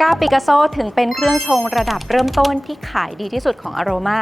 กาปิกาโซถึงเป็นเครื่องชงระดับเริ่มต้นที่ขายดีที่สุดของอโรมา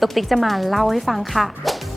ตุกติ๊กจะมาเล่าให้ฟังค่ะ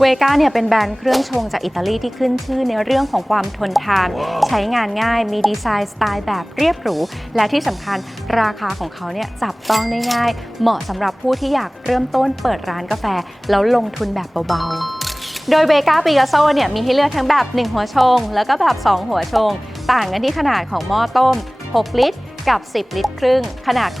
เวกาเนี่ยเป็นแบรนด์เครื่องชงจากอิตาลีที่ขึ้นชื่อในเรื่องของความทนทานใช้งานง่ายมีดีไซน์สไตล์แบบเรียบหรู และที่สำคัญราคาของเขาเนี่ยจับต้องได้ง่าย เหมาะสำหรับผู้ที่อยากเริ่มต้นเปิดร้านกาแฟ แล้วลงทุนแบบเบาๆ โดยเบกาปิกาโซเนี่ยมีให้เลือกทั้งแบบ 1 หัวชง แล้วก็แบบ 2 หัวชง ต่างกันที่ขนาดของหม้อต้ม 6 ลิตร กับ 10 ลิตรครึ่ง ขนาดข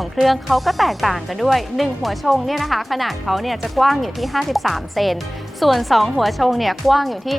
องเครื่องเขาก็แตกต่างกันด้วย 1 หัวชงเนี่ยนะคะ ขนาดเขาเนี่ยจะกว้างอยู่ที่ 53 เซน ส่วน 2 หัวชงเนี่ยกว้างอยู่ที่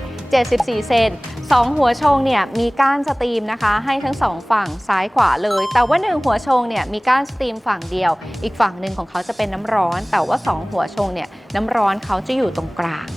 74 เซน 2 หัวชงเนี่ยมีก้านสตรีมนะคะ ให้ทั้ง 2 ฝั่งซ้ายขวาเลย แต่ว่า 1 หัวชงเนี่ยมีก้านสตรีมฝั่งเดียว อีกฝั่งหนึ่งของเขาจะเป็นน้ำร้อน แต่ว่า 2 หัวชงเนี่ยน้ำร้อนเขาจะอยู่ตรงกลาง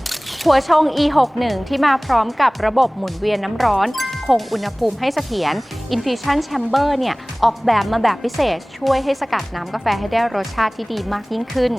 หัวชง E61 ที่มาพร้อมกับระบบหมุนเวียนน้ำร้อน คงอุณหภูมิให้เสถียร Infusion Chamber เนี่ย ออกแบบมาแบบพิเศษ ช่วยให้สกัดน้ำกาแฟให้ได้รสชาติที่ดีมากยิ่งขึ้น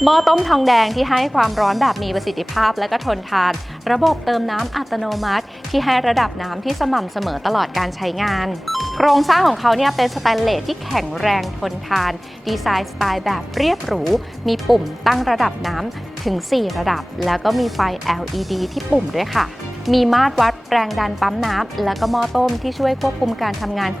หม้อต้มทองแดงที่ให้ความร้อนแบบมีประสิทธิภาพและก็ทนทาน ระบบเติมน้ำอัตโนมัติ ที่ให้ระดับน้ำที่สม่ำเสมอตลอดการใช้งาน โครงสร้างของเขาเนี่ยเป็นสแตนเลสที่แข็งแรงทนทาน ดีไซน์สไตล์แบบเรียบหรู มีปุ่มตั้งระดับน้ำถึง 4 ระดับ แล้วก็มีไฟ LED ที่ปุ่มด้วยค่ะมีมาตรวัดแรงดันปั๊มน้ำ แล้วก็หม้อต้มที่ช่วยควบคุมการทำงานข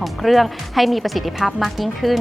องเครื่อง ให้มีประสิทธิภาพมากยิ่งขึ้น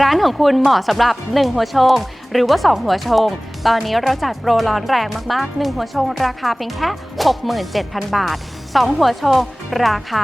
ร้านของคุณเหมาะสำหรับ 1 หัวชง หรือว่า 2 หัวชง ตอนนี้เราจัดโปรร้อนแรงมาก ๆ 1 หัวชงราคาเพียงแค่ 67,000 บาท 2 หัวชงราคา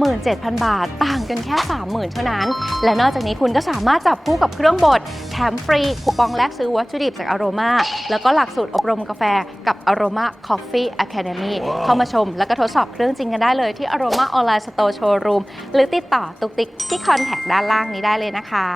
97,000 บาท ต่างกันแค่ 30,000 เท่านั้น และนอกจากนี้คุณก็สามารถจับคู่กับเครื่องบด แถมฟรีคูปองแลกซื้อวัตถุดิบจากอโรมาแล้วก็หลักสูตรอบรมกาแฟกับ Aroma Coffee Academy เข้ามาชม แล้วก็ทดสอบเครื่องจริงกันได้เลยที่ Aroma Online Store Showroom หรือติดต่อตุกติกที่คอนแทคด้านล่างนี้ได้เลยนะคะ